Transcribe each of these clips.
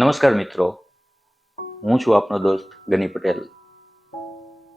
નમસ્કાર મિત્રો. હું છું આપનો દોસ્ત ગની પટેલ.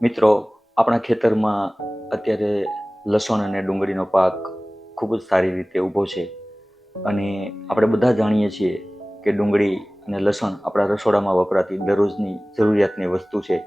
મિત્રો, આપણા ખેતરમાં અત્યારે લસણ અને ડુંગળીનો પાક ખૂબ જ સારી રીતે ઊભો છે અને આપણે બધા જાણીએ છીએ કે ડુંગળી અને લસણ આપણા રસોડામાં વપરાતી દરરોજની જરૂરિયાતની વસ્તુ છે.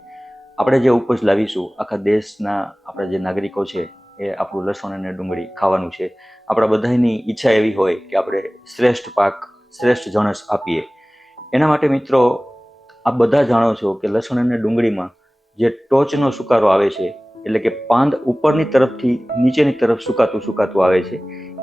આપણે જે ઉપજ લાવીશું, આખા દેશના આપણા જે નાગરિકો છે એ આપણું લસણ અને ડુંગળી ખાવાનું છે. આપણા બધાની ઈચ્છા એવી હોય કે આપણે શ્રેષ્ઠ પાક, શ્રેષ્ઠ જણસ આપીએ. એના માટે મિત્રો આ બધા જાણો છો કે લસણ અને ડુંગળીમાં જે ટોચનો સુકારો આવે છે, એટલે કે પાંદ ઉપરની તરફથી નીચેની તરફ સુકાતું સુકાતું આવે છે,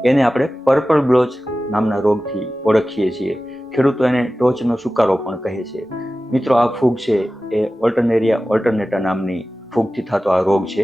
એને આપણે પર્પલ બ્લોચ નામના રોગથી ઓળખીએ છીએ. ખેડૂતો એને ટોચનો સુકારો પણ કહે છે. મિત્રો, આ ફૂગ છે એ ઓલ્ટરનેરિયા ઓલ્ટરનેટા નામની ફૂગથી થતો આ રોગ છે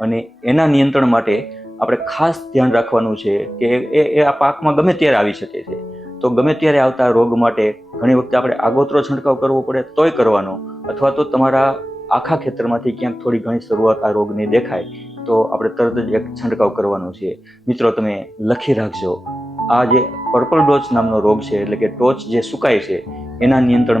અને એના નિયંત્રણ માટે આપણે ખાસ ધ્યાન રાખવાનું છે કે એ એ આ પાકમાં ગમે ત્યારે આવી શકે છે. તો ગમે ત્યારે આવતા રોગ માટે ઘણી વખતે આપણે આગોતરો છંટકાવ કરવો પડે તોય કરવાનો. અથવા તો તમારા આખા ખેતરમાંથી ક્યાંક થોડી ઘણી શરૂઆત આ રોગની દેખાય, તો આપણે તરત જ એક છંટકાવ કરવાનો છે. મિત્રો, તમે લખી રાખજો. આ જે પર્પલ ડોચ નામનો રોગ છે, એટલે કે ટોચ જે સુકાય છે, એના નિયંત્રણ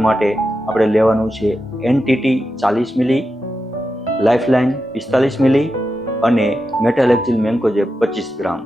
માટે આપણે લેવાનું છે એનટીટી ચાલીસ મિલી લાઇફલાઇન પિસ્તાલીસ મિલી અને મેટાલેક્ઝિલ મેન્કોજેબ પચીસ ગ્રામ.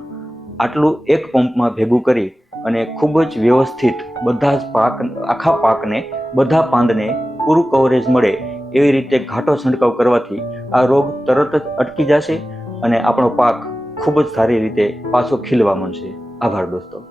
આટલું એક પંપમાં ભેગું કરી અને ખૂબ જ વ્યવસ્થિત બધા જ પાક, આખા પાકને, બધા પાંદને પૂરું કવરેજ મળે એવી રીતે ઘાટો છંટકાવ કરવાથી આ રોગ તરત જ અટકી જશે અને આપણો પાક ખૂબ જ સારી રીતે પાછો ખીલવા મળશે આભાર દોસ્તો.